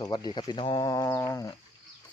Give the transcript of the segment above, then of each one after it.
สวัสดีครับพี่น้อง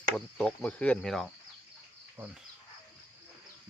ฝนตกเมื่อคืนพี่น้องฝน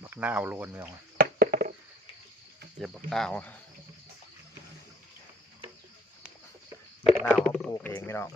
บักหน้าโลนพี่น้องเก็บบักหน้าบักหน้าเขาปลูกเองพี่น้อง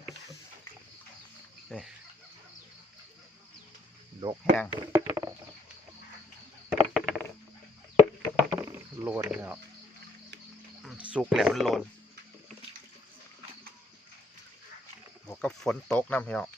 นี่ดกแห้งโลนพี่น้องสุกแล้วมันโลน บว กกับฝนตกน้ำพี่น้อง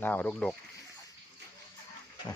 หนาวดกดกๆอะ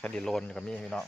คันดีโลนกับมีพี่น้อง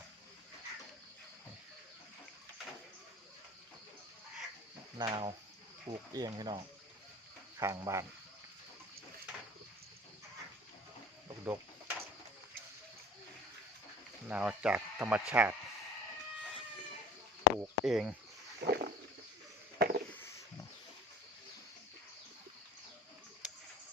หนาวปลูกเองพี่น้องข้างบ้านดกดกหนาวจากธรรมชาติ ลูกเอง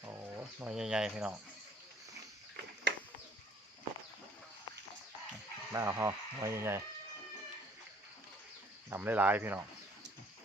โอ้หน่วยใหญ่ๆพี่น้องหน้าฮอหน่วยใหญ่ๆนำได้หลายๆพี่น้อง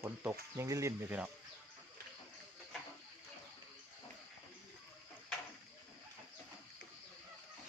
ฝนตกยังลิ่นๆอยู่พี่น้อง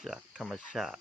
จากธรรมชาติ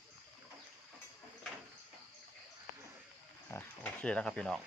อะ โอเคนะครับพี่น้อง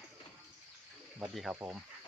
สวัสดีครับผม